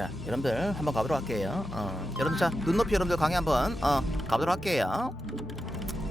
자, 여러분들 한번 가보도록 할게요. 어, 여러분 자 눈높이 여러분들 강의 한번 어, 가보도록 할게요.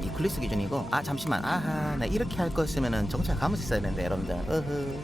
이 클리스 기준이고 아 잠시만 아하 나 이렇게 할 거였으면은 정차 가면서 있어야 되는데 여러분들 어흐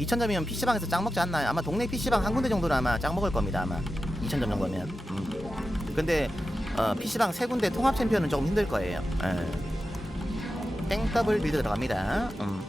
2000점이면 PC방에서 짱 먹지 않나요? 아마 동네 PC방 한 군데 정도는 아마 짱 먹을 겁니다 아마 2000점 정도면 음. 근데 어, PC방 세 군데 통합 챔피언은 조금 힘들 거예요 예. 땡더블 빌드 들어갑니다 음.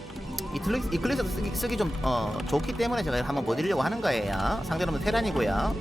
이, 클리, 이 클리스도 쓰기, 쓰기 좀 어, 좋기 때문에 제가 한번 보여드리려고 하는 거예요. 상대로는 테란이고요.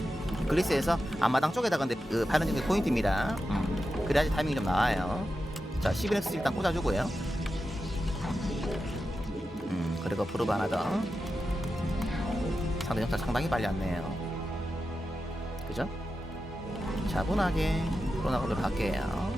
글리스에서 앞마당 쪽에다가 근데 그 바른 게 포인트입니다. 음. 그래야지 타이밍이 좀 나와요. 자 11X 일단 꽂아주고요. 음 그리고 프로브 하나 더. 상대 정차 상당히 빨리 왔네요. 그죠? 차분하게 풀어나가도록 할게요.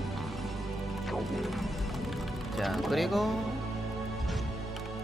자 그리고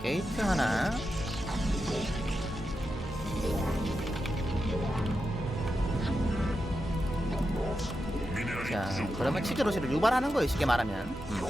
게이트 하나 자 그러면 치즈로시를 유발하는 거예요 쉽게 말하면 음.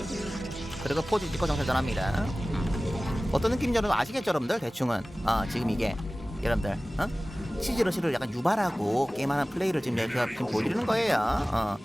그리고 포즈 찍고 정찰 전 합니다 음. 어떤 느낌인지 여러분 아시겠죠 여러분들 대충은 어, 지금 이게 여러분들 어? 치즈러시를 약간 유발하고 게임하는 플레이를 지금 제가 지금 보여드리는 거예요 어.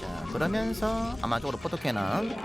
자 그러면서 아마 쪽으로 포토캐는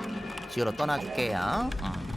지으러 떠나줄게요 음.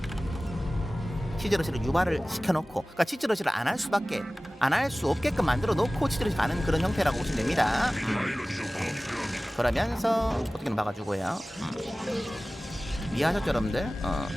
치즈러시를 유발을 시켜놓고 그러니까 치즈러시를 안 할 수밖에 안 할 수 없게끔 만들어 놓고 치즈러시 가는 그런 형태라고 보시면 됩니다 음. 그러면서 포토캐는 박아주고요 음. 이해하셨죠 여러분들? 어.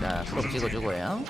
자, 프로 찍어주고요.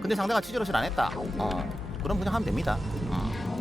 근데 상대가 치즈로실 안 했다. 어, 그럼 그냥 하면 됩니다. 어.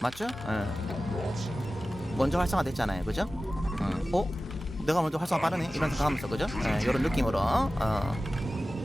맞죠? 예. 먼저 활성화 됐잖아요, 그죠? 어, 어? 내가 먼저 활성화 빠르네? 이런 생각하면서, 그죠? 예, 이런 느낌으로, 어.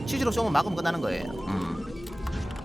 치즈로 쇼면 막으면 끝나는 거예요. 음.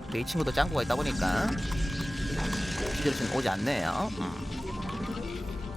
근데 이 친구도 짱구가 있다 보니까 치즈로실 오지 않네요. 음.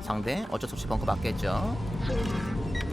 상대 어쩔 수 없이 벙커 맞겠죠.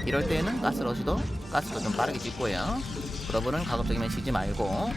이럴 때는 가스러시도 가스도 좀 빠르게 짓고요. 그러분은 가급적이면 쉬지 말고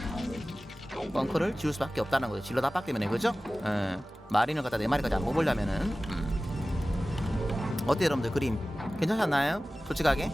벙커를 지울 수밖에 없다는 거죠. 질러 다빡 때문에 그죠? 예, 마린을 갖다 네 마리까지 안 뽑으려면은 음. 어때 여러분들 그림 괜찮았나요? 솔직하게?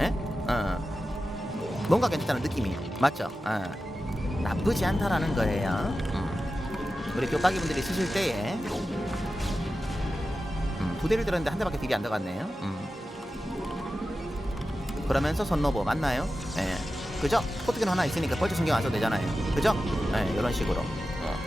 예? 어. 뭔가 괜찮다는 느낌이 맞죠? 어. 나쁘지 않다라는 거예요. 음. 우리 교박이 분들이 쓰실 때에 음, 두 대를 들었는데 한 대밖에 딜이 안 들어갔네요. 음. 그러면서 선노보 맞나요? 예. 그죠? 포트기는 하나 있으니까 벌써 신경 안 써도 되잖아요. 그죠? 예, 이런 식으로. 어.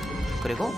그리고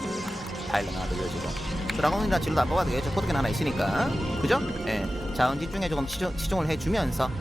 파일럿 하나 돌려주고. 드라곤이나 질러도 안 뽑아도 되겠죠? 포트기는 하나 있으니까. 그죠? 예. 자원 집중에 조금 치중, 치중을 해주면서.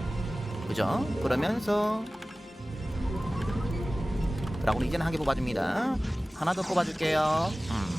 그죠? 그러면서 드라곤 이제는 한 개 뽑아줍니다. 하나 더 뽑아줄게요. 음.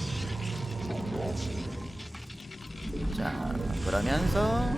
자, 그러면서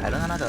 파일럿 하나 더.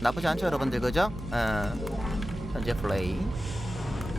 나쁘지 않죠 여러분들. 그죠? 어, 현재 플레이.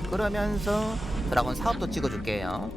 그러면서 드라곤 사업도 찍어줄게요.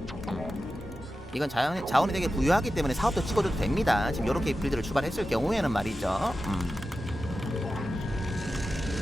이건 자연, 자원이 되게 부유하기 때문에 사업도 찍어줘도 됩니다. 지금 이렇게 빌드를 출발했을 경우에는 말이죠. 음.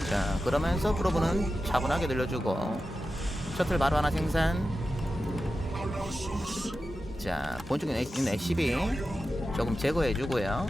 자 그러면서 프로브는 차분하게 늘려주고 셔틀 바로 하나 생산. 자 있는 SCB 조금 제거해주고요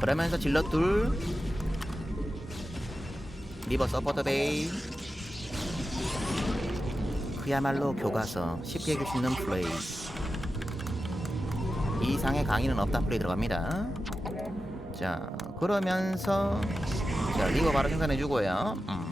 그러면서 질러 둘. 리버 서포터 베이. 그야말로 교과서. 쉽게 이길 수 있는 플레이 이. 이상의 강의는 없다. 플레이 들어갑니다. 자 그러면서 자 리버 바로 생산해주고요. 음.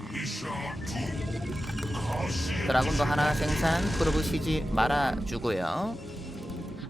드라군도 하나 생산. 프로브 시지 말아주고요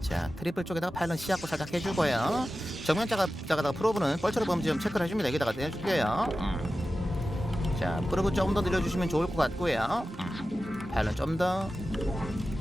자 트리플 쪽에다가 파일럿 시약고 살짝 해주고요 정면 자가다가 프로브는 뻘처럼 범지 좀 체크를 해줍니다 여기다가 해줄게요 음. 자 프로브 좀더 늘려주시면 좋을 것 같고요 음. 파일럿 좀더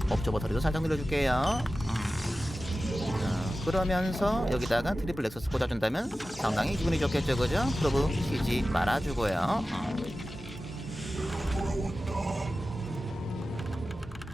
업저버 터리도 살짝 늘려줄게요 음. 자, 그러면서 여기다가 트리플 렉서스 꽂아준다면 상당히 기분이 좋겠죠 그죠? 프로브 쉬지 말아주고요 음.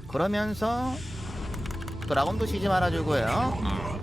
그러면서 드라곤도 쉬지 말아주고요. 음.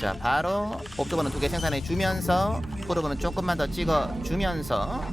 자, 바로 옵저버는 두 개 생산해 주면서 프로브는 조금만 더 찍어 주면서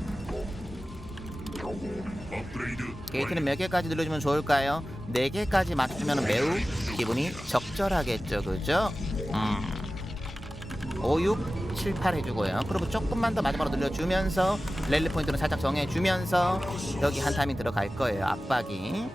게이트는 몇 개까지 늘려주면 좋을까요? 네 개까지 맞추면 매우 기분이 적절하겠죠 그죠? 음. 5, 6, 7, 8 해주고요 프로브 조금만 더 마지막으로 늘려주면서 랠리 포인트는 살짝 정해주면서 여기 한 타이밍 들어갈 거예요 압박이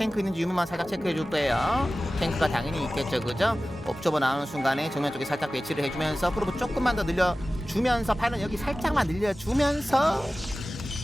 탱크 있는지 유무만 살짝 체크해 줄 거예요 탱크가 당연히 있겠죠 그죠? 옵저버 나오는 순간에 정면 쪽에 살짝 배치를 해주면서 프로브 조금만 더 늘려주면서 파일은 여기 살짝만 늘려주면서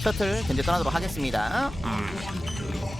셔틀 견제 떠나도록 하겠습니다 음.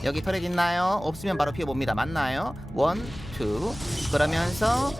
여기 터렛 있나요? 없으면 바로 피해봅니다. 맞나요? 원, 투. 그러면서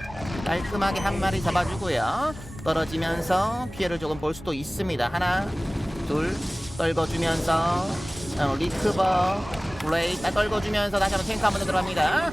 깔끔하게 한 마리 잡아주고요. 떨어지면서 피해를 조금 볼 수도 있습니다. 하나, 둘, 떨궈주면서 어, 리크버, 플레이 딱 떨궈주면서 다시 한번 탱크 한번 들어갑니다.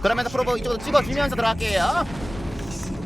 그러면서 프로보 이쪽으로 찍어주면서 들어갈게요.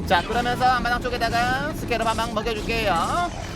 자, 그러면서 안마당 쪽에다가 스케럽 한방 먹여줄게요.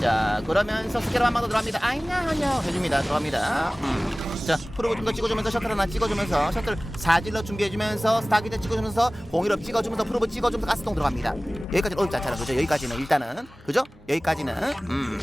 자 그러면서 스케럽 한방더 들어갑니다 아이냐 아냐 해줍니다 들어갑니다 음. 자 프로브 좀더 찍어주면서 셔틀 하나 찍어주면서 셔틀 사질러 준비해주면서 스타기대 찍어주면서 공일업 찍어주면서 프로브 찍어주면서 가스통 들어갑니다 여기까지는 어렵지 않잖아 그죠 여기까지는 일단은 그죠 여기까지는 음.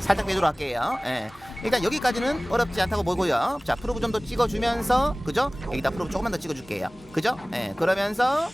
살짝 빼도록 할게요 예. 일단 여기까지는 어렵지 않다고 보고요 자 프로브 좀 더 찍어주면서 그죠 여기다 프로브 조금만 더 찍어줄게요 그죠 예. 그러면서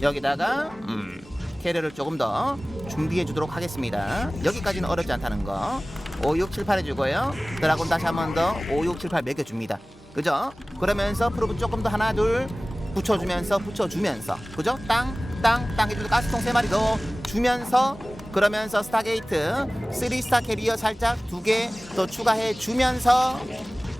여기다가 음. 캐리어를 조금 더 준비해 주도록 하겠습니다. 여기까지는 어렵지 않다는 거. 5, 6, 7, 8 해주고요. 드라곤 다시 한 번 더 5, 6, 7, 8 매겨줍니다. 그죠? 그러면서 프로브 조금 더 하나, 둘 붙여주면서 붙여주면서 그죠? 땅, 땅, 땅 해주고 가스통 세 마리 더 주면서 그러면서 스타게이트 3스타 캐리어 살짝 두 개 더 추가해 주면서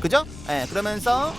그죠? 예, 그러면서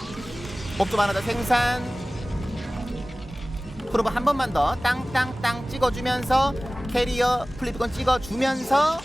목좀 하나 더 생산 프로브 한 번만 더 땅땅땅 찍어주면서 캐리어 플립건 찍어주면서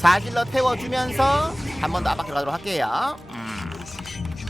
사질러 태워주면서 한 번 더 압박 들어가도록 할게요 음.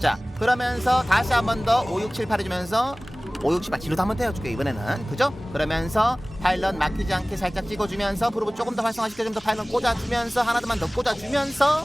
자 그러면서 다시 한 번 더 5, 6, 7, 8 해주면서 5, 6, 7, 8 뒤로도 한번 태워줄게요 이번에는. 그죠? 그러면서 파일럿 막히지 않게 살짝 찍어주면서 프로브 조금 더 활성화시켜주면서 파일럿 꽂아주면서 하나 더만 더 꽂아주면서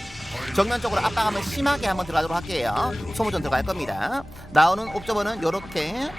정면 쪽으로 압박 한번 심하게 한번 들어가도록 할게요. 소모전 들어갈 겁니다. 나오는 옵저버는 요렇게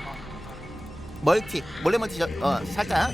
멀티 몰래 멀티 저, 어, 살짝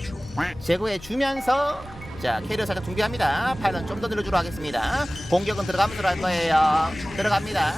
제거해 주면서 자 캐리어 살짝 준비합니다. 파일럿 좀 더 늘려주러 하겠습니다. 공격은 들어가면서 들어갈 거예요. 들어갑니다.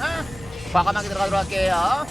과감하게 들어가도록 할게요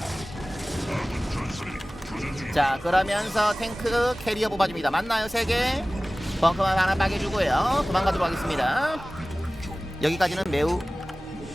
자 그러면서 탱크 캐리어 뽑아줍니다 맞나요 3개 벙커만 하나 빠개주고요 도망가도록 하겠습니다 여기까지는 매우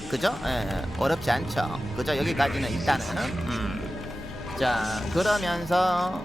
그죠? 예, 어렵지 않죠 그죠? 여기까지는 일단은 음. 자 그러면서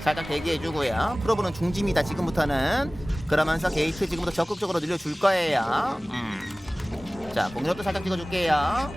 살짝 대기해주고요. 프로브는 중지입니다. 지금부터는 그러면서 게이트 지금부터 적극적으로 늘려줄 거예요. 음. 자 공격도 살짝 찍어줄게요.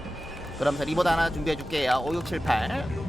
그러면서 리보드 하나 준비해줄게요. 5, 6, 7, 8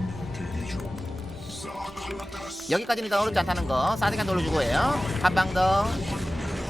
여기까지는 일단 어렵지 않다는 거 사대간 돌려주고요. 한 방 더.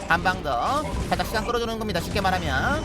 한 방 더. 살짝 시간 끌어주는 겁니다. 쉽게 말하면.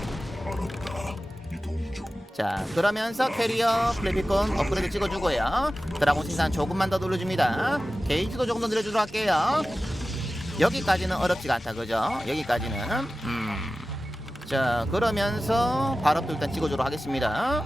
자 그러면서 캐리어 플래피콘 업그레이드 찍어주고요 드라곤 생산 조금만 더 돌려줍니다 게이트도 조금 더 늘려주도록 할게요 여기까지는 어렵지가 않다 그죠 여기까지는 음. 자 그러면서 발업도 일단 찍어주도록 하겠습니다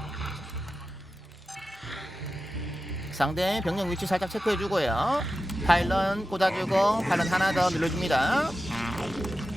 상대 병력 위치 살짝 체크해주고요 파일런 꽂아주고 파일런 하나 더 늘려줍니다 음.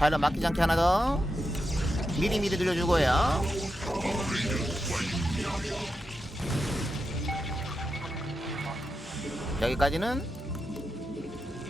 파일런 막히지 않게 하나 더 미리 미리 늘려주고요. 여기까지는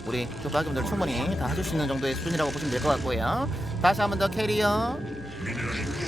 우리 조가금들 충분히 다 해줄 수 있는 정도의 수준이라고 보시면 될 것 같고요. 다시 한 번 더 캐리어.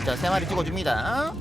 자, 세 마리 찍어줍니다.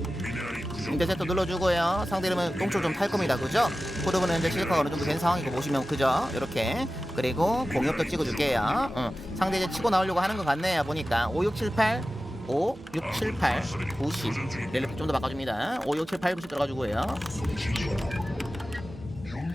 인터셉터 눌러주고요. 상대 이름은 똥줄 좀탈 겁니다. 그죠? 포르브는 현재 실력가 어느 정도 된 상황이고 보시면 그죠? 이렇게. 그리고 공격도 찍어줄게요. 응. 상대 이제 치고 나오려고 하는 것 같네요. 보니까 5, 6, 7, 8 5, 6, 7, 8, 90 렐레프 좀더 바꿔줍니다 5, 6, 7, 8, 90 들어가주고요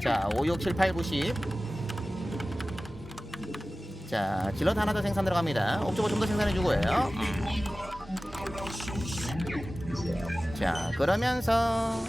자 5, 6, 7, 8, 90 자, 질럿 하나 더 생산 들어갑니다. 옵저버 좀 더 생산해주고요. 음. 자, 그러면서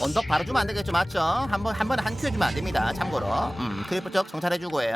언덕 바로 주면 안 되겠죠, 맞죠? 한번 한 번에 한 큐에 주면 안 됩니다. 참고로, 음, 트리플 쪽 정찰해 주고요.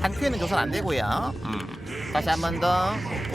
한 큐에는 조선 안 되고요. 음. 다시 한 번 더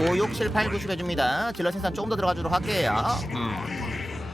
5, 6, 7, 8, 90 해줍니다. 질러 생산 조금 더 들어가주도록 할게요. 음.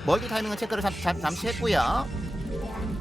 멀티 타이밍은 체크를 잠, 잠, 잠시 했고요.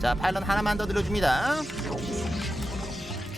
자, 파일럿 하나만 더 늘려줍니다.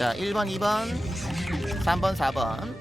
자, 1번, 2번, 3번, 4번.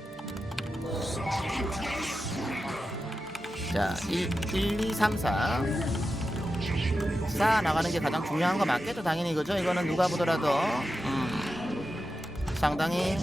자 1, 1 2 3 4 쌓아 나가는 게 가장 중요한 거 맞겠죠? 당연히 그죠? 이거는 누가 보더라도. 음, 상당히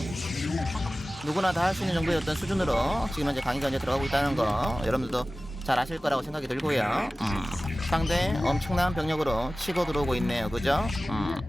누구나 다 할 수 있는 정도의 어떤 수준으로 지금 현재 강의가 이제 들어가고 있다는 거 여러분들도 잘 아실 거라고 생각이 들고요. 음, 상대 엄청난 병력으로 치고 들어오고 있네요. 그죠? 음.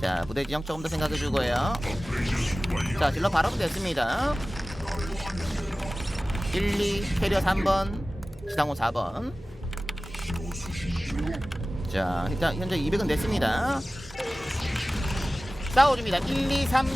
자 무대 지형 조금 더 생각해 주고요. 자 딜러 바로 됐습니다. 1, 2 캐리어 3번 시상호 4번. 자 일단 현재 200은 됐습니다. 싸워줍니다. 1, 2, 3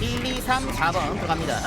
1, 2, 3, 4번 들어갑니다.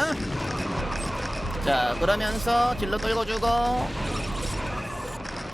자 그러면서 딜러 끌고주고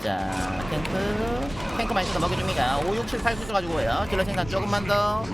자 탱크 탱크 마이크도 먹여줍니다. 5, 6, 7, 8 수주 가지고요. 딜러 생산 조금만 더.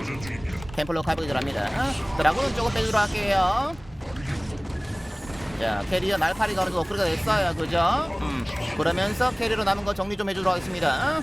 템플로 카브이 들어갑니다. 드라군은 조금 빼주러 할게요. 자 캐리어 날파리가 어느 정도 업그레이드가 됐어요. 그죠? 음. 그러면서 캐리어 남은 거 정리 좀 해주도록 하겠습니다.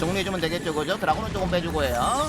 정리해주면 되겠죠. 그죠? 드라군은 조금 빼주고요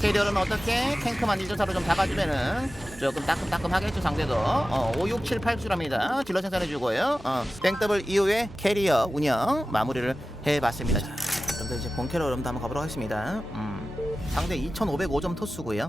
캐리어는 어떻게? 탱크만 1전차로 좀 잡아주면은 조금 따끔따끔하겠죠 상대도. 어, 5, 6, 7, 8수랍니다. 질러 생산해주고요. 어, 땡더블 이후에 캐리어 운영 마무리를 해봤습니다. 자, 여러분들 이제 본캐로 여러분들 한번 가보도록 하겠습니다. 음, 상대 2505점 토스고요.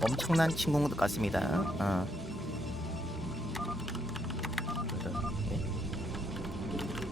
엄청난 친구들 같습니다. 어.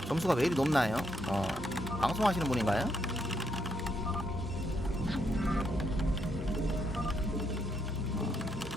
점수가 왜 이리 높나요? 어, 방송하시는 분인가요?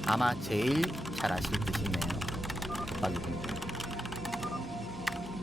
아마 제일 잘 아실 듯이네요. 교박이 분.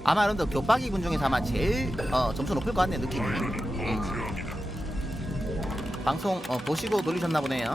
아마 여러분들 교박이 분 중에서 아마 제일 어, 점수 높을 것 같네 느낌이. 음. 방송 어, 보시고 놀리셨나 보네요.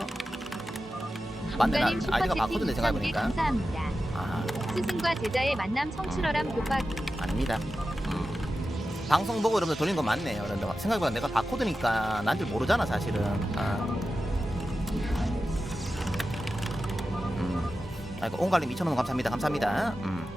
맞네, 나 아이디가 바코드네 6,000개 생각해보니까. 감사합니다. 아 스승과 제자의 만남 성출어람 교박이 아닙니다. 음. 방송 보고 여러분들 돌린 거 맞네요. 여러분들 생각해보면 내가 바코드니까 난 줄 모르잖아 사실은. 아. 아이고 온갈림 2,000원 감사합니다. 감사합니다. 음.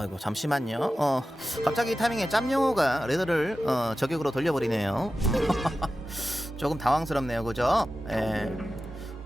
아이고 잠시만요. 어 갑자기 이 타이밍에 짬용호가 레더를 어, 저격으로 돌려버리네요. 조금 당황스럽네요, 그죠? 예.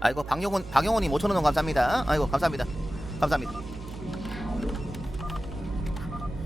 아이고 박영원 박영원이 5천 원 감사합니다. 아이고 감사합니다. 감사합니다.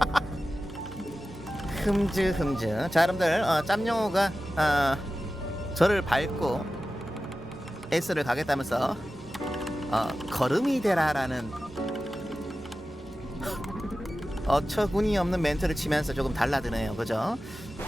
흠즈 흠즈. 자 여러분들 어, 짬용호가 어, 저를 밟고 S를 가겠다면서 어, 걸음이 되라라는 어처구니 없는 멘트를 치면서 조금 달라드네요. 그죠?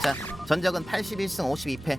자, 전적은 81승 52패.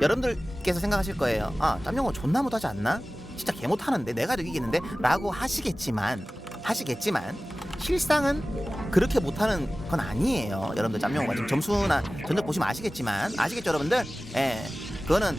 여러분들께서 생각하실 거예요. 아, 짬영호 존나 못하지 않나? 진짜 개 못하는데 내가 이기겠는데? 라고 하시겠지만 하시겠지만 실상은 그렇게 못하는 건 아니에요. 여러분들 짬영호가 지금 점수나 전적 보시면 아시겠지만 아시겠죠, 여러분들? 예, 그거는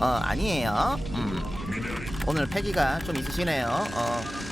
어 아니에요. 음. 오늘 패기가 좀 있으시네요. 어.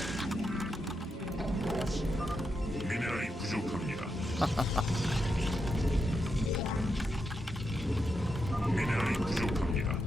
미네랄이 부족합니다.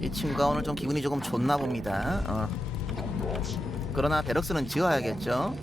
이 친구가 오늘 좀 기분이 조금 좋나 봅니다. 어. 그러나 베럭스는 지어야겠죠.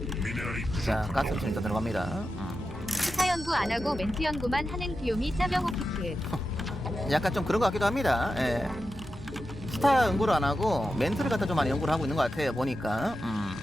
미네랄이 자, 부족합니다. 일단 들어갑니다. 음. 스타 연구 안 하고 멘트 연구만 하는 귀요미 짜병호 키트. 약간 좀 그런 것 같기도 합니다. 예. 스타 연구를 안 하고 멘트를 갖다 좀 많이 연구를 하고 있는 것 같아요. 보니까. 음.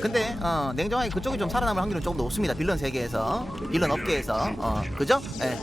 근데 어, 냉정하게 그쪽이 좀 살아남을 확률은 조금 높습니다. 빌런 세계에서, 빌런 업계에서, 어, 그죠? 예.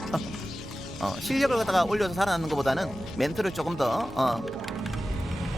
어, 실력을 갖다가 올려서 살아남는 것보다는 멘트를 조금 더 어,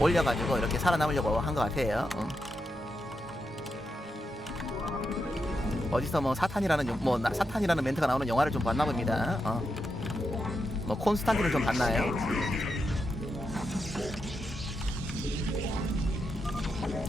올려가지고 이렇게 살아남으려고 한 것 같아요. 어. 어디서 뭐 사탄이라는 영- 뭐 나- 사탄이라는 멘트가 나오는 영화를 좀 봤나 봅니다. 어. 뭐 콘스탄틴을 좀 봤나요?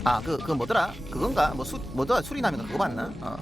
아그 그 뭐더라? 그건가? 뭐 수 뭐더라? 수리남인가 그거 봤나? 어.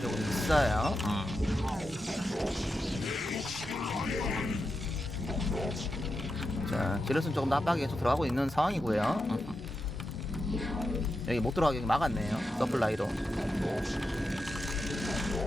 조금 있어요. 자, 지렛은 조금 더 압박이 계속 들어가고 있는 상황이고요. 여기 못 들어가게 막았네요. 서플라이로.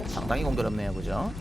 상당히 공교롭네요, 그죠?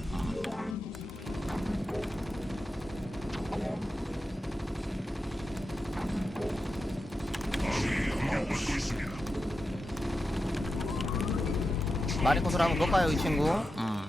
볼까요, 이 친구? 음.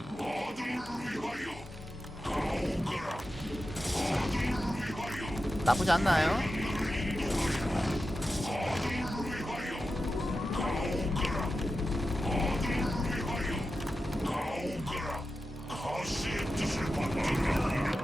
나쁘지 않나요?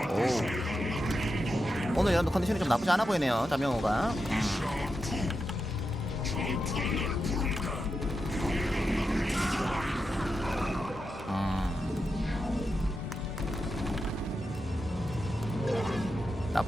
오. 오늘 연도 컨디션이 좀 나쁘지 않아 보이네요, 자명호가.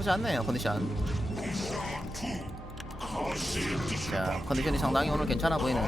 나쁘지 않네요 컨디션. 자 컨디션이 상당히 오늘 괜찮아 보이는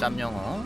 짬영어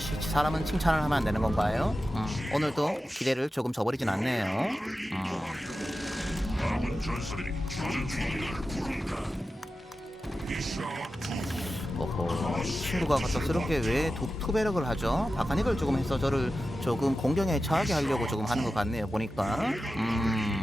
사람은 칭찬을 하면 안 되는 건가요? 음, 오늘도 기대를 조금 저버리진 않네요. 음. 오호, 이 친구가 갑작스럽게 왜 투, 투배력을 하죠? 바카닉을 조금 해서 저를 조금 공경에 처하게 하려고 조금 하는 것 같네요. 보니까. 음,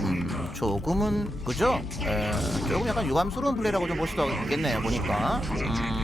음, 조금은 그죠? 에, 조금 약간 유감스러운 플레이라고 좀 볼 수도 있겠네요. 보니까. 음,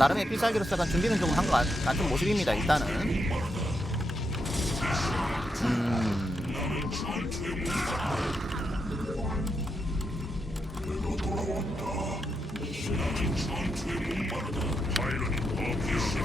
나름의 필살기로서 약간 준비는 조금 한것 같은 모습입니다. 일단은. 음.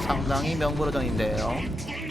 상당히 명불허전인데요.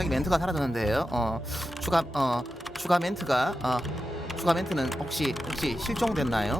갑자기 멘트가 사라졌는데요. 어, 추가 어, 추가 멘트가 어, 추가 멘트는 혹시 혹시 실종됐나요?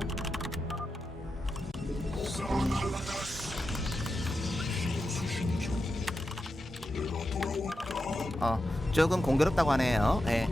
어, 조금 공교롭다고 하네요. 예.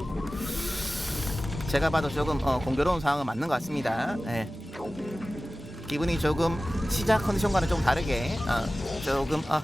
제가 봐도 조금 어, 공교로운 상황은 맞는 것 같습니다. 예. 기분이 조금 시작 컨디션과는 좀 다르게 어, 조금 어,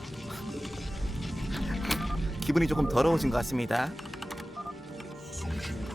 기분이 조금 더러워진 것 같습니다.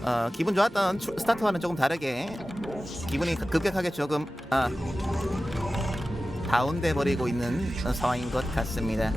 어, 기분 좋았던 추- 스타트와는 조금 다르게 기분이 급격하게 조금 어, 다운돼 버리고 있는 어, 상황인 것 같습니다.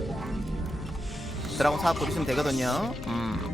드라곤 사업 보시면 되거든요. 음.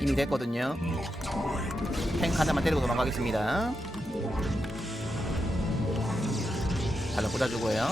이미 됐거든요. 탱 하나만 때리고 도망가겠습니다. 발로 꽂아주고요.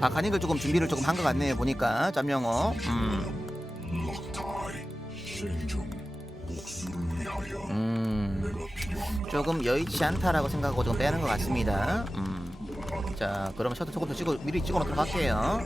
아, 가닉을 조금 준비를 조금 한 것 같네요. 보니까 짬영어. 음. 음, 조금 여의치 않다라고 생각하고 좀 빼는 것 같습니다. 음. 자, 그러면 셔터 조금 더 찍어 미리 찍어 놓도록 할게요.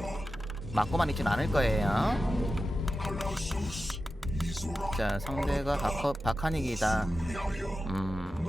맞고만 있진 않을 거예요. 자 상대가 바커, 바카닉이다. 음.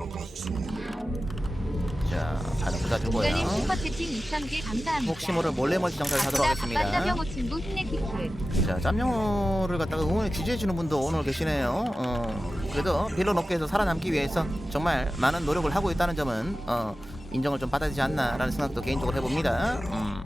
자 슈퍼채팅 2,000개 감사합니다. 혹시 모를 몰래 멀티 정찰을 하도록 하겠습니다. 짜병호 친구 히네티크. 자 짬영호를 갖다가 응원에 지지해주는 분도 오늘 계시네요. 어, 그래도 빌런 업계에서 살아남기 위해서 정말 많은 노력을 하고 있다는 점은 어, 인정을 좀 받아야 되지 않나라는 생각도 개인적으로 해봅니다. 음.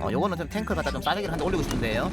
어, 요거는 좀 탱크를 갖다 좀 싸대기를 한 대 올리고 싶은데요.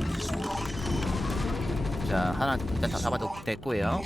자 하나 일단 다 잡아도 됐고요.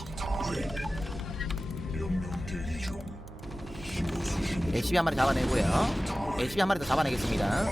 HB 한 마리 잡아내고요. HB 한 마리 더 잡아내겠습니다.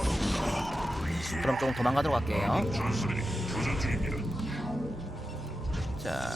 그럼 조금 도망가도록 할게요. 자,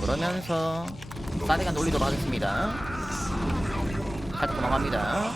그러면서 싸대간 돌리도록 하겠습니다. 살짝 도망갑니다.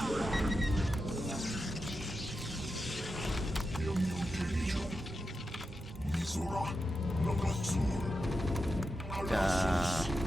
자,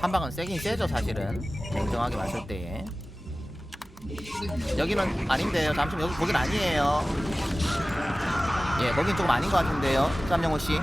한 방은 세긴 세죠 사실은 냉정하게 봤을 때에 여기는 아닌데요 잠시만 여기 거긴 아니에요 예 거긴 조금 아닌 것 같은데요 쌈영호 씨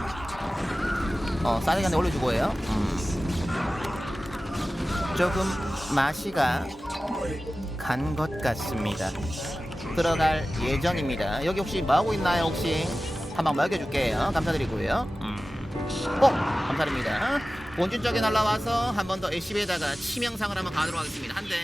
어, 싸대간에 올려주고요. 음. 조금 맛이가 간 것 같습니다. 들어갈 예정입니다. 여기 혹시 뭐 하고 있나요? 혹시 한 방 먹여줄게요. 감사드리고요. 음. 어, 감사드립니다. 본진 쪽에 날라와서 한 번더 LCB에다가 치명상을 한번 가도록 하겠습니다. 한 대.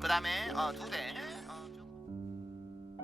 그 다음에 어, 두 대. 어, 좀...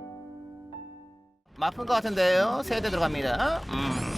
마픈 것 같은데요. 세 대 들어갑니다. 음.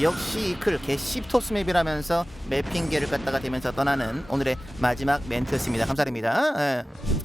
역시 이클 개씹토스 맵이라면서 맵핑계를 갖다가 대면서 떠나는 오늘의 마지막 멘트였습니다. 감사드립니다. 예.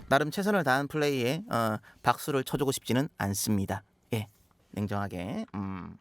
나름 최선을 다한 플레이에 어, 박수를 쳐주고 싶지는 않습니다. 예, 냉정하게. 음.